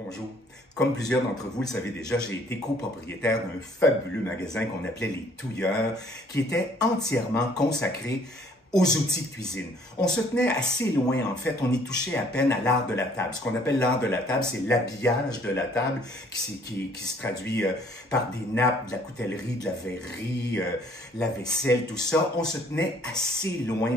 Bonjour. Comme plusieurs d'entre vous le savez déjà, j'ai été copropriétaire d'un fabuleux magasin qu'on appelait Les Touilleurs, qui était entièrement consacré aux outils de cuisine. On se tenait assez loin, en fait, on y touchait à peine à l'art de la table. Ce qu'on appelle l'art de la table, c'est l'habillage de la table qui, se traduit euh, par des nappes, de la coutellerie, de la verrerie, euh, la vaisselle, tout ça. On se tenait assez loin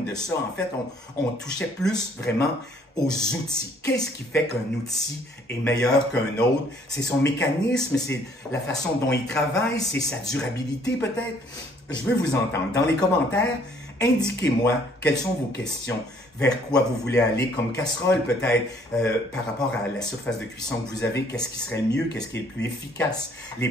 de ça. En fait, on, on touchait plus vraiment aux outils. Qu'est-ce qui fait qu'un outil est meilleur qu'un autre? C'est son mécanisme, c'est la façon dont il travaille, c'est sa durabilité peut-être? Je veux vous entendre. Dans les commentaires, indiquez-moi quelles sont vos questions, vers quoi vous voulez aller, comme casserole peut-être, euh, par rapport à la surface de cuisson que vous avez, qu'est-ce qui serait le mieux, qu'est-ce qui est le plus efficace, les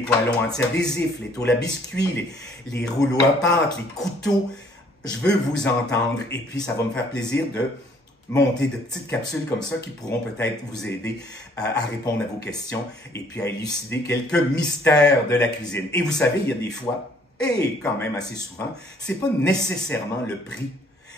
poêlons anti-adhésifs, les tôles à biscuits, les, rouleaux à pâte, les couteaux. Je veux vous entendre. Et puis ça va me faire plaisir de monter de petites capsules comme ça qui pourront peut-être vous aider à, à, répondre à vos questions et puis à élucider quelques mystères de la cuisine. Et vous savez, il y a des fois, et quand même assez souvent, c'est pas nécessairement le prix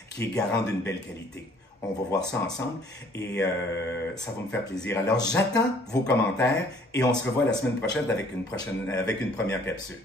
qui est garant d'une belle qualité. On va voir ça ensemble et euh, ça va me faire plaisir. Alors j'attends vos commentaires et on se revoit la semaine prochaine avec une, prochaine, avec une première capsule.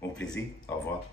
Au plaisir. Au revoir.